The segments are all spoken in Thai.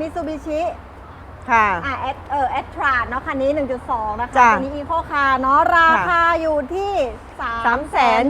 Mitsubishi ค่ะ อ่าแอดเออแอดทราเนาะคันนี้ 1.2 นะคะจ้ะตัวนี้อีโคคาร์เนาะราคาอยู่ที่3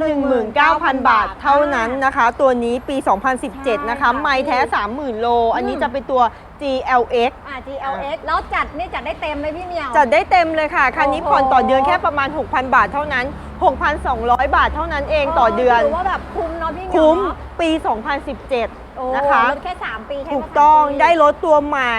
319,000 บาทเท่านั้นนะคะ ตัวนี้ปี 2017 นะคะใช่ค่ะไม้แท้ 30,000 โล อันนี้จะเป็นตัว GLX อ่า GLX แล้วจัดนี่จัดได้เต็มเลยพี่เหมียว จัดได้เต็มเลยค่ะ คันนี้โอ้โหผ่อนต่อเดือนแค่ประมาณ 6,000 บาทเท่านั้น 6,200 บาทเท่านั้นเองต่อเดือน ถือว่าแบบคุ้มเนาะพี่เหมียวคุ้มเนาะปี โอ้2017 นะคะรถแค่ 3 ปีใช่ไหมถูกต้องสามปีได้รถตัวใหม่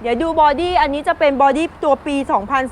เดี๋ยวดูบอดี้อันนี้จะเป็นบอดี้ตัวปี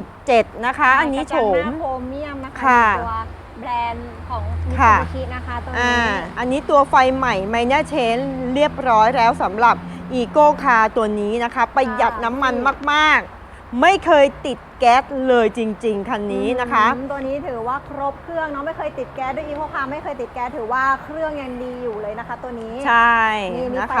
2017 นะคะ อันนี้โฉมกระจังหน้าโครเมียมนะคะค่ะตัวแบรนด์ของค่ะ Mitsubishi นะคะตัวอ่า นี้อันนี้ตัวไฟใหม่ไมเน r เชนเรียบร้อยแล้วสำหรับอีโก้คาตัวนี้นะคะ ประหยัดน้ำมันมาก ๆ ไม่เคยติดแก๊สเลยจริง ๆ คันนี้นะคะ อืมตัวนี้ถือว่าครบเครื่องเนาะไม่เคยติดแก๊สด้วยอีโคคาร์ไม่เคยติดแก๊สถือว่าเครื่องยังดีอยู่เลยนะคะ ตัวนี้ใช่นี่มีนะไฟค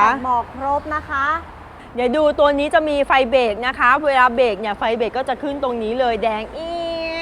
ะ ตัดหมอกครบนะคะ เดี๋ยวดูตัวนี้จะมีไฟเบรกนะคะ เวลาเบรกเนี่ยไฟเบรกก็จะขึ้นตรงนี้เลยแดงเอี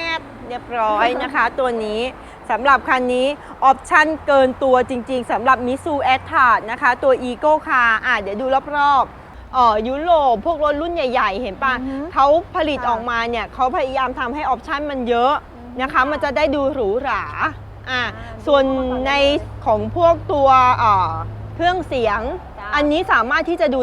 ยดเรียบร้อยนะคะ ตัวนี้สำหรับคันนี้ออปชั่นเกินตัวจริง ๆสำหรับมิซูแอตทาดนะคะ ตัว e โก้คาร์อะเดี๋ยวดูรอบๆ เอ่อยุโรปพวกรถรุ่นใหญ่ ๆ เห็นปะอือฮึเขาผลิตค่ะ ออกมาเนี่ยเขาพยายามทำให้ออปชั่นมันเยอะนะคะอืมมันจะได้ดูหรูหราอะอ่าส่วนดูเข้าไปในเลยของพวกตัวเอ่อเครื่องเสียง จ้ะ อันนี้สามารถที่จะดู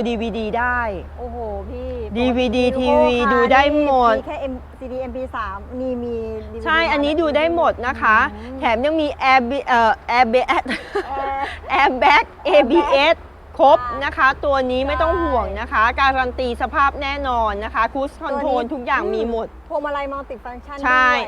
DVD ได้ โอ้โหพี่ DVD ปกติทีวีอีโคคาร์ดูได้หมดแค่ M CD MP3 นี่มี DVD ใช่ อันนี้ดูได้หมดนะคะ อืม แถมยังมี Air B- เอ่อ Airbag เอ่อ Airbag ABS ครบค่ะนะคะ ตัวนี้ไม่ต้องใช่ห่วงนะคะ การันตีสภาพแน่นอนนะคะคูสคอนโทรลทุกอย่างมีหมด พวงมาลัยมัลติฟังก์ชันใช่ ด้วย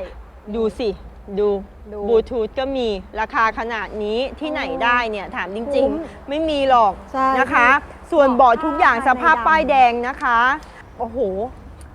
ดูสิ ดูดูบลูทูธก็มีราคาขนาดนี้ที่ไหนโอ้ได้เนี่ย ถามจคุ้ริงมๆ ไม่มีหรอกใช่นะคะพี่ส่วนเบาะทุกอย่างเบาะสภาพภายในป้ายดำแดงนะคะ โอ้โห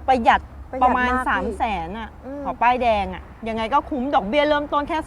ประหยัดประหยัปดระมาณ มาก3 0พี่0แสนอะอืม ขอป้ายแดงอะยังไงก็คุ้มดอกเบี้ยเริ่มต้นแค่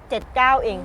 2.79 เอง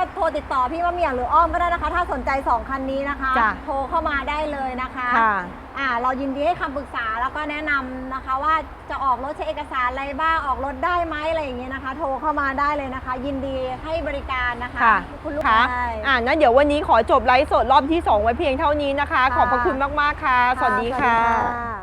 ก็โทรติดต่อพี่มะเหมี่ยงหรืออ้อมก็ได้นะคะ ถ้าสนใจ2คันนี้นะคะ จ้ะ โทรเข้ามาได้เลยนะคะ ค่ะ อ่าเรายินดีให้คำปรึกษาแล้วก็แนะนำนะคะ ว่าจะออกรถใช้เอกสารอะไรบ้างออกรถได้ไหมอะไรอย่างเงี้ยนะคะ โทรเข้ามาได้เลยนะคะ ยินดีให้บริการนะคะค่ะคุณลูกค่ะค้าอ่านั้นเดี๋ยววันนี้ขอจบไลฟ์สดรอบที่ 2 ไว้เพียงเท่านี้นะคะค่ะขอบพระคุณมาก ๆ ค่ะ สวัสดีสวัสค่ะดีค่ะ